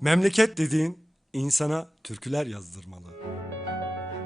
Memleket dediğin insana türküler yazdırmalı.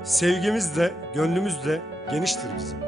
Sevgimiz de gönlümüz de geniştir bizim.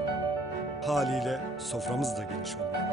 Haliyle soframız da geniş olmalı.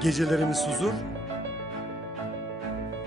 Gecelerimiz huzur,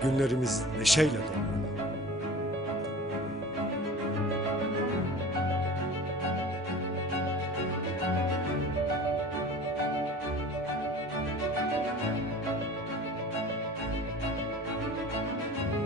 günlerimiz neşeyle dolmalı.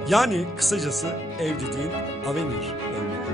Yani kısacası ev dediğin avenir olmalı.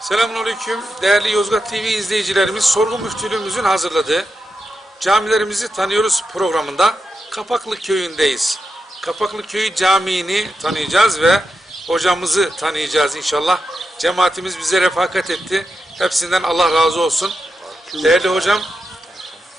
Selamünaleyküm değerli Yozgat TV izleyicilerimiz Sorgun Müftülüğümüzün hazırladığı Camilerimizi Tanıyoruz programında Kapaklı Köyü'ndeyiz. Kapaklı Köyü Camii'ni tanıyacağız ve hocamızı tanıyacağız inşallah. Cemaatimiz bize refakat etti. Hepsinden Allah razı olsun. Değerli hocam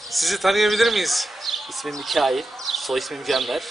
sizi tanıyabilir miyiz? İsmim Mikail, soy ismim Cember.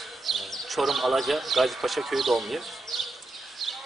Çorum Alaca, Gazipaşa köyü doğumluyum.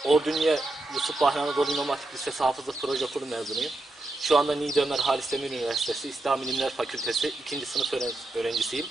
Ordunya Yusuf Bahri Anadolu İmam Hatip Lisesi Hafızlık Proje Okulu mezunuyum. Şu anda Niğde Ömer Halis Demir Üniversitesi İslam İlimler Fakültesi 2. sınıf öğren- öğrencisiyim.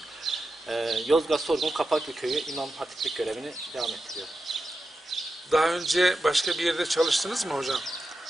Ee, Yozgat Sorgun Kapaklı Köyü İmam Hatiplik görevini devam ettiriyorum. Daha önce başka bir yerde çalıştınız mı hocam?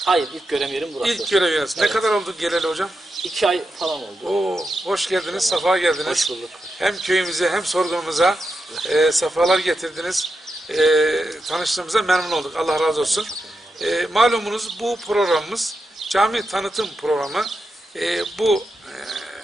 Hayır, ilk görev yerim burası. İlk görev yeriniz. Ne Evet. kadar oldu geleli hocam? İki ay falan oldu. Oo, hoş geldiniz, safa geldiniz. Hoş bulduk. Hem köyümüze hem sorgunumuza e, safalar getirdiniz. E, tanıştığımıza memnun olduk. Allah razı olsun. E, malumunuz bu programımız cami tanıtım programı. E, bu e,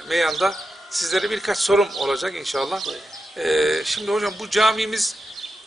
meyanda sizlere birkaç sorum olacak inşallah. E, şimdi hocam bu camimiz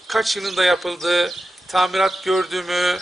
kaç yılında yapıldı, tamirat gördü mü?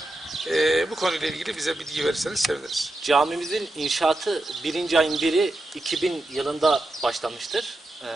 E, bu konuyla ilgili bize bilgi verirseniz seviniriz. Camimizin inşaatı birinci ayın biri 2000 yılında başlamıştır. Ee,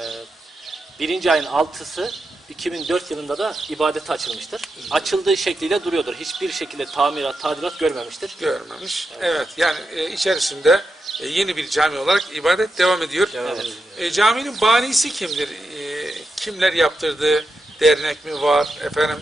birinci ayın altısı 2004 yılında da ibadete açılmıştır. Açıldığı şekliyle duruyordur. Hiçbir şekilde tamirat, tadilat görmemiştir. görmemiş. Evet, yani e, içerisinde e, yeni bir cami olarak ibadet devam ediyor. Evet. E, caminin banisi kimdir? E, kimler yaptırdı? Dernek mi var? Efendim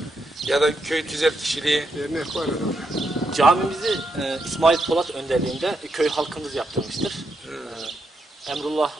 ya da köy tüzel kişiliği? Dernek var herhalde. Camimizi e, İsmail Polat önderliğinde köy halkımız yaptırmıştır. E, Emrullah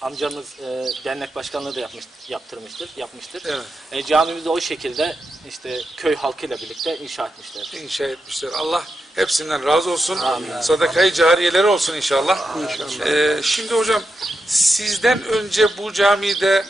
amcamız e, dernek başkanlığı da yapmış, yaptırmıştır, yapmıştır. Evet. E, camimizi o şekilde işte köy halkıyla birlikte inşa etmişler. inşa etmişler. Allah hepsinden razı olsun. Sadakayı cariyeleri olsun inşallah. İnşallah. E, şimdi hocam sizden önce bu camide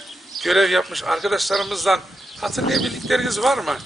görev yapmış arkadaşlarımızdan hatırlayabildikleriniz var mı?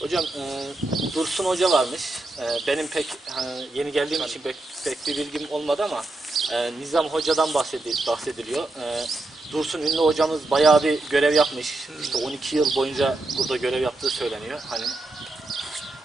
Hocam e, Dursun Hoca varmış. E, benim pek e, yeni geldiğim için pek, pek bir bilgim olmadı ama e, Nizam Hoca'dan bahsedi- bahsediliyor. E, Dursun Ünlü hocamız bayağı bir görev yapmış. İşte 12 yıl boyunca burada görev yaptığı söyleniyor. Hani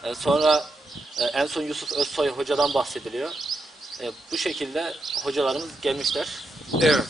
e, sonra e, en son Yusuf Özsoy hocadan bahsediliyor. E, bu şekilde hocalarımız gelmişler. Evet.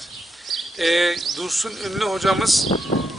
Ee, Dursun Ünlü hocamız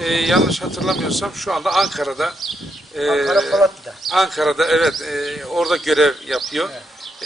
e, yanlış hatırlamıyorsam şu anda Ankara'da e, Ankara. Ankara'da evet e, orada görev yapıyor.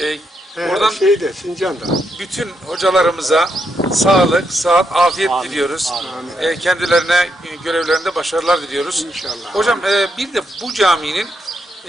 E, He, oradan şeyde, Sincan'da. bütün hocalarımıza sağlık, sıhhat, afiyet Amin, diliyoruz. amin. E, kendilerine e, görevlerinde başarılar diliyoruz. İnşallah. Hocam e, bir de bu caminin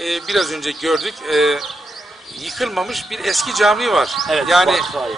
e, biraz önce gördük e, yıkılmamış bir eski cami var. Evet, yani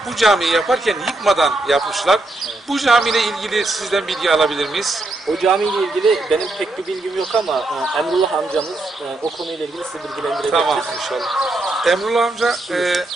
bu camiyi yaparken yıkmadan yapmışlar. Bu camiyle ilgili sizden bilgi alabilir miyiz? O camiyle ilgili benim pek bir bilgim yok ama e, Emrullah amcamız e, o konuyla ilgili sizi bilgilendirecektir. Tamam inşallah. Emrullah amca e,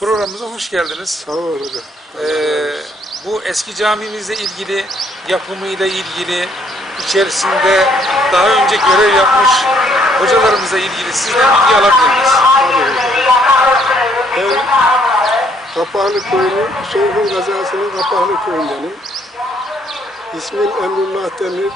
programımıza hoş geldiniz. Sağ ol hocam. E, bu eski camimizle ilgili, yapımıyla ilgili, içerisinde daha önce görev yapmış hocalarımızla ilgili sizden bilgi alabilir miyiz? Ben Kapağlı Köyü'nün, Sorgun Gazası'nın Kapağlı Köyü'ndenim. İsmim Emrullah Demir.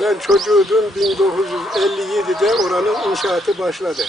Ben çocuğuydum 1957'de oranın inşaatı başladı.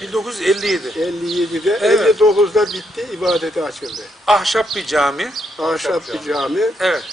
1957. 57'de, Evet. 59'da bitti, ibadete açıldı. Ahşap bir cami. Ahşap bir cami. Evet.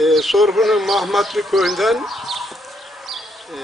Ee, Sorgun'un Mahmatlı köyünden e,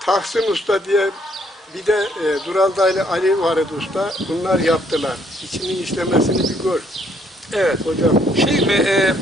Tahsin Usta diye bir de e, Duraldaylı Ali vardı usta. Bunlar yaptılar. İçinin işlemesini bir gör Evet. hocam. Şey mi, e,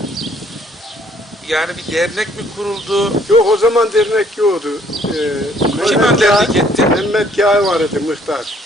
Yani bir dernek mi kuruldu? Yok o zaman dernek yoktu. Ee, Kim önderlik etti? Mehmet Kağ vardı muhtar.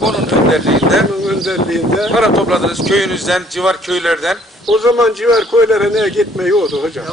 Onun önderliğinde Onun önderliğinde. para topladınız köyünüzden, civar köylerden. O zaman civar köylere ne gitme yoktu hocam.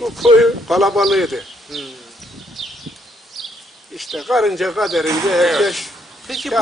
Bu köy kalabalığıydı. İşte karınca kaderince herkes Peki bu,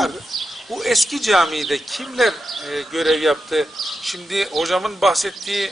bu eski camide kimler e, görev yaptı? Şimdi hocamın bahsettiği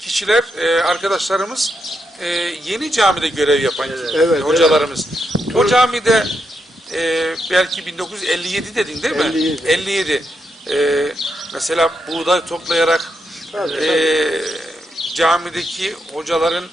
kişiler, e, arkadaşlarımız e, yeni camide görev yapan Evet, hocalarımız. O camide e, belki 1957 dedin değil mi? 57. 57. E, mesela buğday toplayarak Tabii, e, camideki hocaların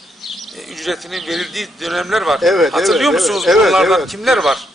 e, ücretinin verildiği dönemler var. Evet, Hatırlıyor evet, musunuz evet, bunlardan evet. kimler var?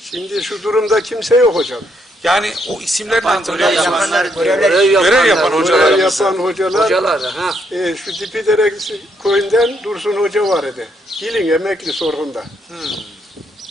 Şimdi şu durumda kimse yok hocam. Yani o isimlerini hatırlıyor Görev musunuz? yapanlar, Görev yapan Görev hocalarımız. yapan hocalar, hocalar ha. e, şu Dipidere köyünden Dursun Hoca var idi. Gilin emekli sorgunda. Hmm.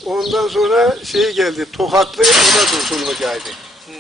Ondan sonra şey geldi, Tokatlı, o da Dursun Hoca'ydı. Hmm.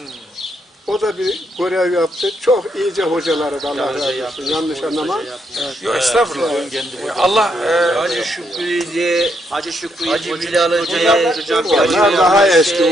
O da bir görev yaptı. Çok iyice hocaları da Allah razı olsun. Yanlış anlama. Yok estağfurullah. E, Allah e, Hacı Şükrü'ydi, Hacı Şükrü, Hacı Bilal Hoca'yı, Hocam, Onlar daha eski,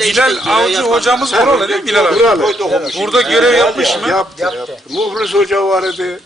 Bilal Avcı hocamız buralı değil mi Bilal abi? Buralı. Burada görev yapmış mı? Yaptı. Muhlis Hoca vardı.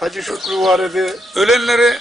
Hacı Şükrü vardı. Ölenleri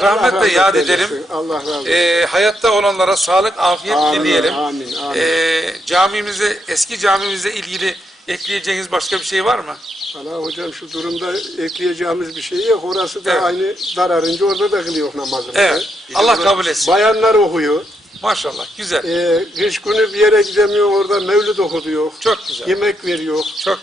rahmetle rahmet yad eylesin. edelim. Allah razı olsun. E, hayatta olanlara sağlık, afiyet Amin, dileyelim. amin, amin. E, camimize, eski camimize ilgili ekleyeceğiniz başka bir şey var mı? Valla hocam şu durumda ekleyeceğimiz bir şey yok. Orası da Evet. aynı dararınca orada da kılıyor namazını. Evet. Allah kabul etsin. Bayanlar okuyor. Maşallah. Güzel. Ee, kış günü bir yere gidemiyor orada mevlüt okutuyor. Çok güzel. Yemek veriyor. Çok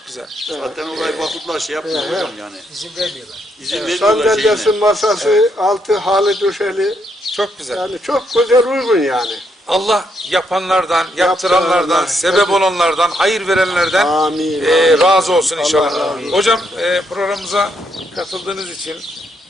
güzel. Zaten olay vakıflar şey yapmıyor Evet. hocam yani. İzin vermiyorlar. İzin vermiyorlar Sandalyesi, masası, altı halı döşeli. Çok güzel. Yani çok güzel uygun yani. Allah yapanlardan, yaptıranlardan, Yaptıranlar, sebep olanlardan, hayır verenlerden Amin, e, amin. razı olsun Allah inşallah. olsun. Hocam e, programımıza katıldığınız için,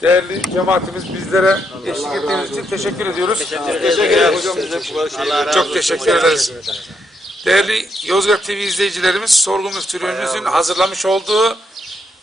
değerli cemaatimiz bizlere eşlik ettiğiniz için teşekkür ediyoruz. Teşekkür ederim hocam. Allah Çok teşekkür ederiz. Değerli Yozgat TV izleyicilerimiz, Sorgu Müftülüğümüzün hazırlamış olduğu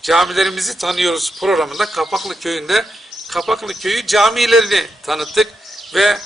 camilerimizi tanıyoruz programında Kapaklı Köyü'nde Kapaklı Köyü camilerini tanıttık ve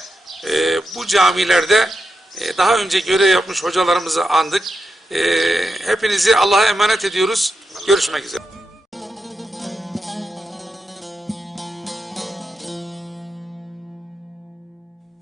e, bu camilerde e, daha önce görev yapmış hocalarımızı andık. E, hepinizi Allah'a emanet ediyoruz. Görüşmek üzere.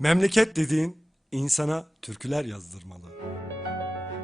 Memleket dediğin insana türküler yazdırmalı.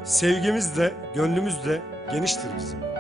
Sevgimiz de gönlümüz de geniştir bizim.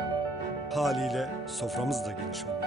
Haliyle soframız da geniş olmalı.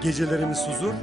Gecelerimiz huzur,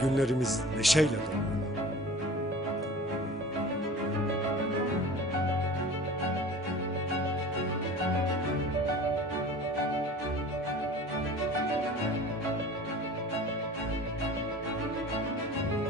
günlerimiz neşeyle dolmalı.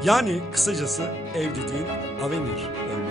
Yani kısacası ev dediğin avenir olmalı.